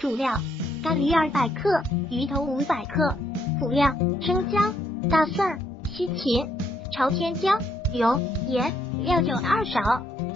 主料：咖喱二百克，鱼头五百克。辅料：生姜、大蒜、西芹、朝天椒、油、盐、料酒二勺，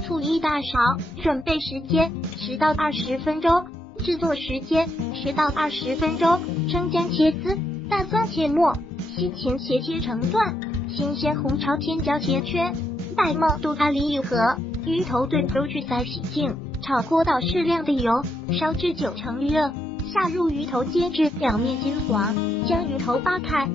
醋一大勺。准备时间：十到二十分钟。制作时间：十到二十分钟。生姜切丝，大蒜切末，西芹斜切成段，新鲜红朝天椒切圈。待梦度咖喱愈合，鱼头炖熟去再洗净。炒锅倒适量的油，烧至九成热，下入鱼头煎至表面金黄，将鱼头扒开，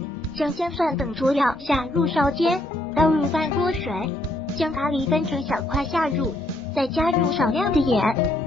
将姜蒜等佐料下入烧煎，倒入半锅水，将咖喱分成小块下入，再加入少量的盐，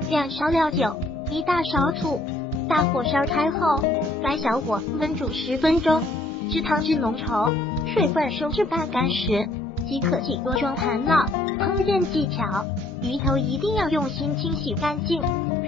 两勺料酒，一大勺醋，大火烧开后，改小火焖煮十分钟，至汤汁浓稠，水分收至半干时，即可起锅装盘了。烹饪技巧。鱼头一定要用心清洗干净。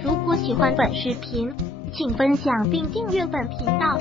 如果喜欢本视频，请分享并订阅本频道。